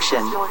Distortion.